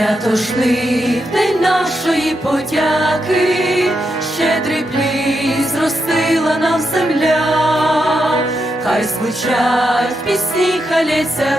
Свято жнив, день нашої подяки, щедрий плід зростила нам земля, хай звучать пісні, хай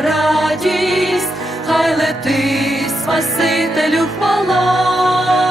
радість, хай летить Спасителю хвала.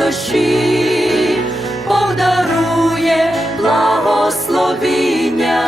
Дощі, Бог дарує благословіння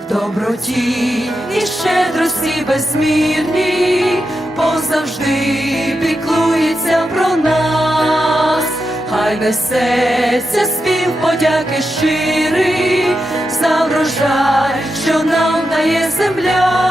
в доброті і щедрості безмірні, позавжди піклується про нас, хай несеться спів подяки щирий за врожай, що нам дає земля.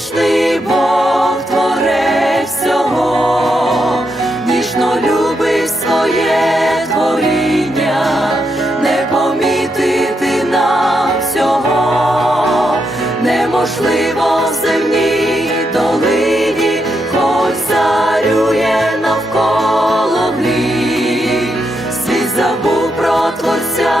Неможливо в земній долині, хоч царює навколо гріх, світ забув про творця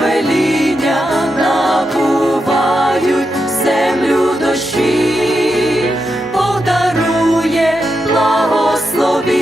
веління, набувають землю дощі, подарує благословіння.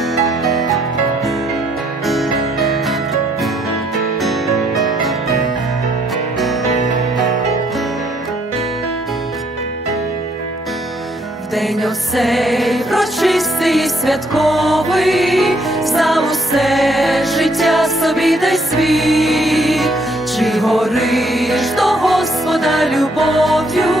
День оцей прочистий і святковий, за усе життя собі дай світ, чи гориш до Господа любов'ю,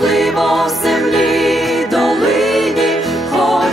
неможливо в землі долині, хоч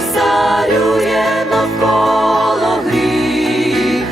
навколо гріх,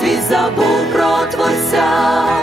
світ забув про творця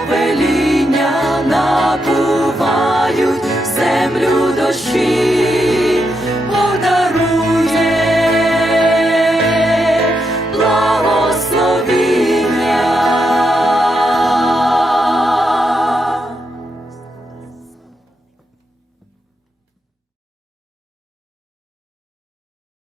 веління, набувають землю дощі.